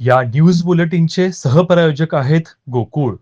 या न्यूज बुलेटिनचे सहप्रायोजक आहेत गोकुळ.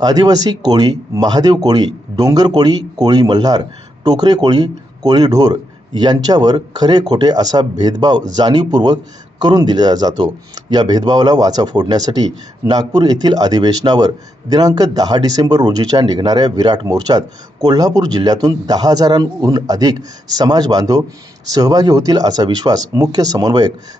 आदिवासी कोळी महादेव कोळी डोंगर कोळी कोळी मल्हार टोकरे कोळी कोळी ढोर यांच्यावर खरे खोटे असा भेदभाव जाणीवपूर्वक करून दिला जातो. या भेदभावाला वाचा फोडण्यासाठी नागपूर येथील अधिवेशनावर दिनांक दहा डिसेंबर रोजीच्या निघणाऱ्या विराट मोर्चात कोल्हापूर जिल्ह्यातून दहा हजारांहून अधिक समाज बांधव सहभागी होतील असा विश्वास मुख्य समन्वयक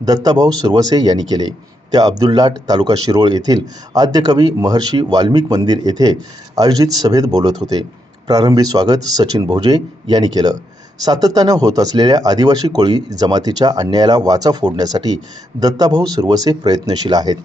दत्ताभाऊ सुरवसे यांनी केले. त्या अब्दुल्लाट तालुका शिरोळ येथील आद्यकवी महर्षी वाल्मिक मंदिर येथे आयोजित सभेत बोलत होते. प्रारंभी स्वागत सचिन भोजे यांनी केलं. सातत्यानं होत असलेल्या आदिवासी कोळी जमातीच्या अन्यायाला वाचा फोडण्यासाठी दत्ताभाऊ सुरवसे प्रयत्नशील आहेत.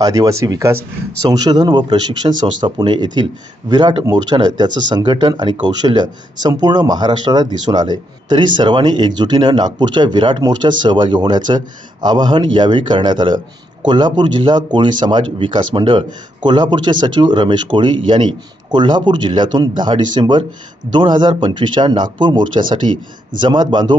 आदिवासी विकास संशोधन व प्रशिक्षण संस्था पुणे येथील विराट मोर्चानं त्याचं संघटन आणि कौशल्य संपूर्ण महाराष्ट्राला दिसून आले तरी सर्वांनी एकजुटीनं नागपूरच्या विराट मोर्चात सहभागी होण्याचं आवाहन यावेळी करण्यात आलं. कोल्हापूर जिल्हा कोळी समाज विकास मंडळ. कोल्हापूरचे सचिव रमेश कोळी यांनी कोल्हापूर जिल्ह्यातून दहा डिसेंबर दोन हजार पंचवीसच्या नागपूर मोर्चासाठी जमात बांधव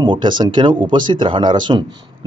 मोठ्या संख्येनं उपस्थित राहणार असून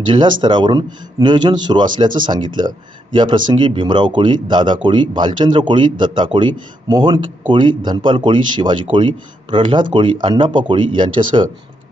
जिल्हा स्तरावरून नियोजन सुरू असल्याचं सांगितलं. याप्रसंगी भीमराव कोळी दादा कोळी भालचंद्र कोळी दत्ता कोळी मोहन कोळी धनपाल कोळी शिवाजी कोळी प्रल्हाद कोळी अण्णाप्पा कोळी यांच्यासह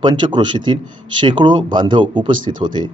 पंचक्रोशीतील शेकडो बांधव उपस्थित होते.